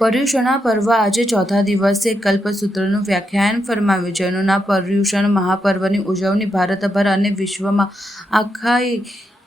પર્યુષણા પર્વ આજે ચોથા દિવસે કલ્પસૂત્રનું વ્યાખ્યાન ફરમાવ્યું જૈનોના પર્યુષણ મહાપર્વની ઉજવણી ભારતભર અને વિશ્વમાં આખા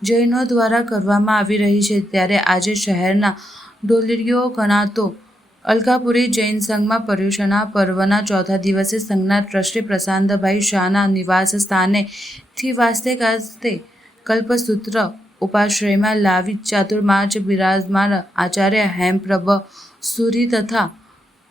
જૈનો દ્વારા કરવામાં આવી રહી છે. ત્યારે આજે શહેરના ડોલરીઓ ગણાતો અલકાપુરી જૈન સંઘમાં પર્યુષણા પર્વના ચોથા દિવસે સંઘના ટ્રસ્ટી પ્રશાંતભાઈ શાહના નિવાસ સ્થાનેથી વાસ્તે ગાસ્તે કલ્પસૂત્ર ઉપાશ્રયમાં લાવી ચાતુર્માચ બિરાજમાન આચાર્ય હેમપ્રભ સુરી તથા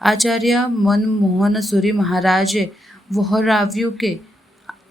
આચાર્ય મનમોહન સુરી મહારાજે વહોરાવ્યું કે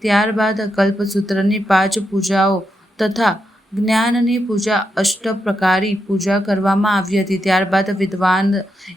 ત્યારબાદ કલ્પસૂત્રની પાંચ પૂજાઓ તથા જ્ઞાનની પૂજા અષ્ટપ્રકારી પૂજા કરવામાં આવી હતી. ત્યારબાદ વિદ્વાન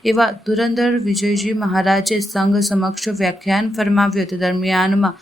એવા ધુરંધર વિજયજી મહારાજે સંઘ સમક્ષ વ્યાખ્યાન ફરમાવ્યું હતું. દરમિયાનમાં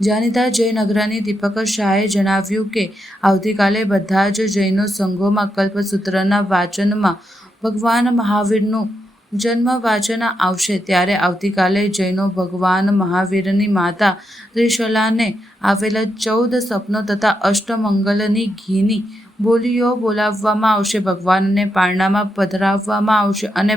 જાણીતા જયનગરની દીપક શાહે જણાવ્યું કે, આવતીકાલે બધા જ જૈનો સંઘોમાં કલ્પસૂત્રના વાચનમાં ભગવાન મહાવીરનું જન્મ વાચન આવશે ત્યારે આવતીકાલે જૈનો ભગવાન મહાવીરની માતા ત્રિશલાને આવેલા ચૌદ સપનો તથા અષ્ટમંગલની ઘીની બોલીઓ બોલાવવામાં આવશે, ભગવાનને પારણામાં પધરાવવામાં આવશે અને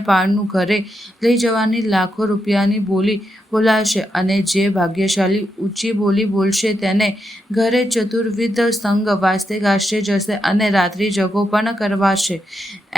પારણું ઘરે લઈ જવાની લાખો રૂપિયાની બોલી બોલાશે અને જે ભાગ્યશાળી ઊંચી બોલી બોલશે તેને ઘરે ચતુર્વિધ સંઘ વાસ્તે ગાશે જશે અને રાત્રિ જગો પણ કરવાશે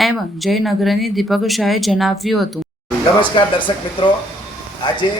એમ જયનગરની દીપક શાહે જણાવ્યું હતું. નમસ્કાર દર્શક મિત્રો. આજે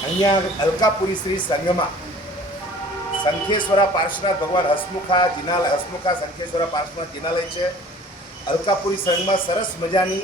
અહીંયા અલકાપુરી શ્રી સંઘમાં સંખેશ્વરા પાર્શ્વનાથ ભગવાન હસમુખા જિનાલય હસમુખા સંખેશ્વરા પાર્શ્વનાથ જિનાલય છે. અલકાપુરી સંઘમાં સરસ મજાની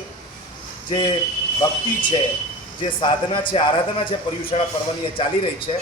જે ભક્તિ છે, જે સાધના છે, આરાધના છે પર્યુષણા પર્વની એ ચાલી રહી છે.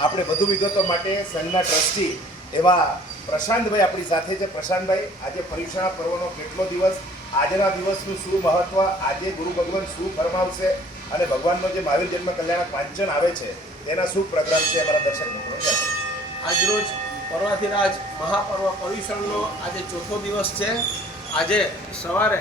આપણે વધુ વિગતો માટે સંઘના ટ્રસ્ટી એવા પ્રશાંતભાઈ આપણી સાથે છે. પ્રશાંતભાઈ, આજે પર્યુષણા પર્વનો કેટલો દિવસ? આજના દિવસનું શું મહત્વ? આજે ગુરુ ભગવાન શું ફરમાવશે? અને ભગવાનનો જે મહાવીર જન્મ કલ્યાણક વાંચન આવે છે, તેના શું પ્રોગ્રામ છે અમારા દર્શક મિત્રો આજરોજ પર્વાધિરાજ મહાપર્વ પર્યુષણનો આજે ચોથો દિવસ છે. આજે સવારે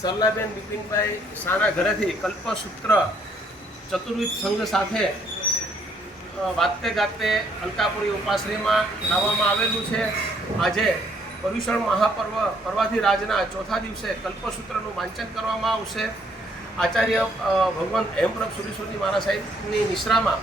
સરલાબેન બિપિનભાઈ શાના ઘરેથી કલ્પસૂત્ર ચતુર્વિધ સંઘ સાથે વાતે ગાતે અલકાપુરી ઉપાશ્રયમાં લાવવામાં આવેલું છે. આજે પર્યુષણ મહાપર્વ પર્વાધિરાજના ચોથા દિવસે કલ્પસૂત્રનું વાંચન કરવામાં આવશે. આચાર્ય ભગવાન હેમપ્રભ સુરીશ્વરજી મહારાજ સાહેબની નિશ્રામાં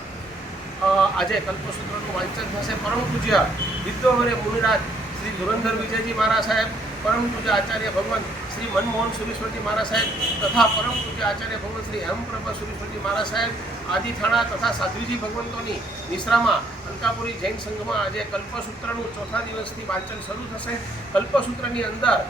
આજે કલ્પસૂત્રનું વાંચન થશે. પરમ પૂજ્ય વિદ્વવરે મુનિરાજ શ્રી ધુરંધર વિજયજી મહારાજ સાહેબ, પરમ પૂજ્ય આચાર્ય ભગવાન શ્રી મનમોહન સુરેશ્વરજી મહારાજ સાહેબ તથા પરમ પૂજ્ય આચાર્ય ભગવાન શ્રી હેમપ્રભા સુરેશ્વરજી મહારાજ સાહેબ આદિથાણા તથા સાધ્વીજી ભગવંતોની નિશ્રામાં અલકાપુરી જૈન સંઘમાં આજે કલ્પસૂત્રનું ચોથા દિવસથી વાંચન શરૂ થશે. કલ્પસૂત્રની અંદર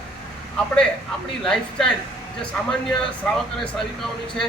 આપણે આપણી લાઈફસ્ટાઈલ જે સામાન્ય શ્રાવક અને શ્રાવિકાઓની છે,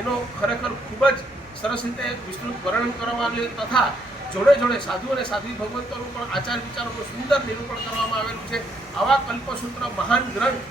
એનો ખરેખર ખૂબ જ સરસ રીતે વિસ્તૃત વર્ણન કરવામાં આવ્યું તથા જોડે જોડે સાધુ અને સાધ્વી ભગવંતોનું પણ આચાર વિચારોનું સુંદર નિરૂપણ કરવામાં આવેલું છે. આવા કલ્પસૂત્ર મહાન ગ્રંથ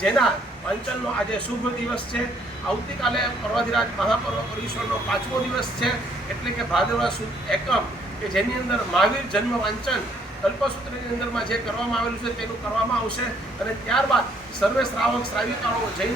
જેના વાંચનનો આજે શુભ દિવસ છે. આવતીકાલે પર્વાધિરાજ મહાપર્વ પર્યુષણનો પાંચમો દિવસ છે. એટલે કે ભાદરવા સુદ એકમ, કે જેની અંદર મહાવીર જન્મ વાંચન કલ્પસૂત્રની અંદરમાં જે કરવામાં આવેલું છે તેનું કરવામાં આવશે. અને ત્યારબાદ સર્વે શ્રાવક શ્રાવિકાઓ જૈન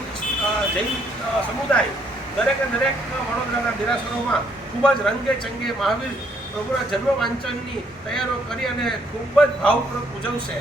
જૈન સમુદાય દરેકે દરેક વડોદરાના દેરાસરોમાં ખૂબ જ રંગે ચંગે મહાવીર પ્રભુના જન્મ વાંચનની તૈયારો કરી અને ખૂબ જ ભાવપૂર્વક ઉજવશે.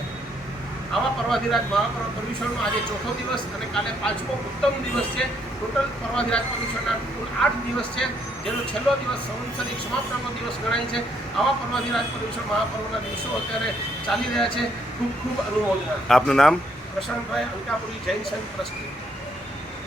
આવા પર્વાધિરાજ મહાપર્વ પરમેશ્વરનો આજે ચોથો દિવસ અને કાલે પાંચમો ઉત્તમ દિવસ છે. ટોટલ પર્વાધિરાજ પરમેશ્વરના કુલ આઠ દિવસ છે જેનો છેલ્લો દિવસ સંવત્સરી સમાપ્તનો દિવસ ગણાય છે. આવા પર્વાધિરાજ પરમેશ્વર મહાપર્વના દિવસો અત્યારે ચાલી રહ્યા છે. ખૂબ ખૂબ અનુમોદના. આપનું નામ? પ્રશાંતભાઈ અલકાપુરી જૈન સંઘ ટ્રસ્ટી.